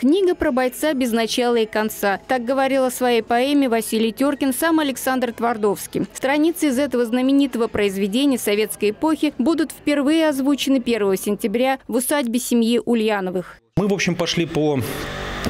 Книга про бойца без начала и конца. Так говорил о своей поэме Василий Теркин сам Александр Твардовский. Страницы из этого знаменитого произведения советской эпохи будут впервые озвучены 1 сентября в усадьбе семьи Ульяновых. Мы, в общем, пошли по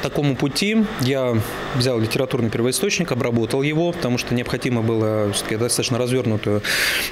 такому пути. Я взял литературный первоисточник, обработал его, потому что необходимо было достаточно развернутую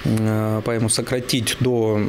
э, поэму сократить до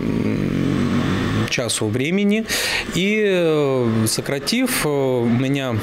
часу времени. И э, сократив, э, у меня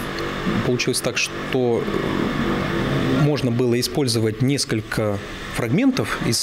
получилось так, что можно было использовать несколько фрагментов из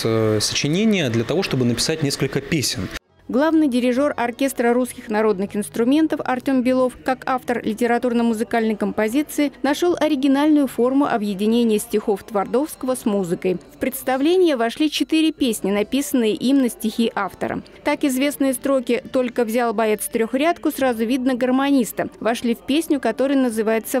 сочинения для того, чтобы написать несколько песен. Главный дирижер оркестра русских народных инструментов Артем Белов, как автор литературно-музыкальной композиции, нашел оригинальную форму объединения стихов Твардовского с музыкой. В представление вошли четыре песни, написанные им на стихи автора. Так известные строки «Только взял боец трехрядку» сразу видно гармониста, вошли в песню, которая называется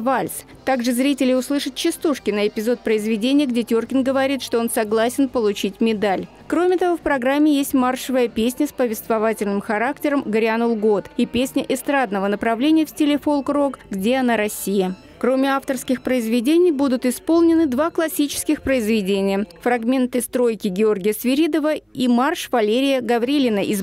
«Вальс». Также зрители услышат частушки на эпизод произведения, где Теркин говорит, что он согласен получить медаль. Кроме того, в программе есть маршевая песня с повествовательным характером «Грянул год» и песня эстрадного направления в стиле фолк-рок «Где она, Россия?». Кроме авторских произведений будут исполнены два классических произведения – фрагменты стройки Георгия Свиридова и марш Валерия Гаврилина из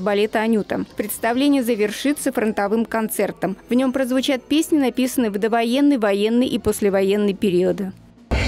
балета «Анюта». Представление завершится фронтовым концертом. В нем прозвучат песни, написанные в довоенный, военный и послевоенный периоды.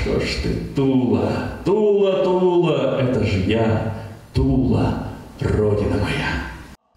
Что ж ты, Тула, Тула, Тула, это же я, Тула, Родина моя.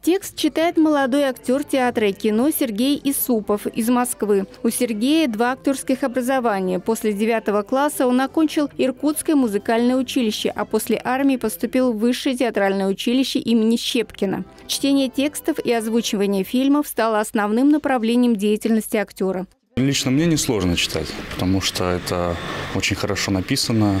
Текст читает молодой актер театра и кино Сергей Исупов из Москвы. У Сергея два актерских образования. После девятого класса он окончил Иркутское музыкальное училище, а после армии поступил в Высшее театральное училище имени Щепкина. Чтение текстов и озвучивание фильмов стало основным направлением деятельности актера. Лично мне несложно читать, потому что это очень хорошо написано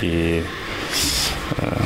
и э,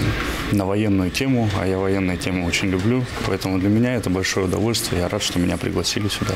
на военную тему, а я военную тему очень люблю, поэтому для меня это большое удовольствие. Я рад, что меня пригласили сюда.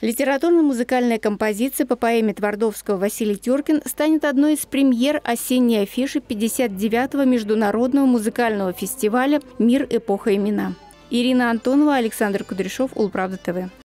Литературно-музыкальная композиция по поэме Твардовского Василий Теркин станет одной из премьер осенней афиши 59-го международного музыкального фестиваля «Мир. Эпоха. Имена». Ирина Антонова, Александр Кудряшов, Улправда ТВ.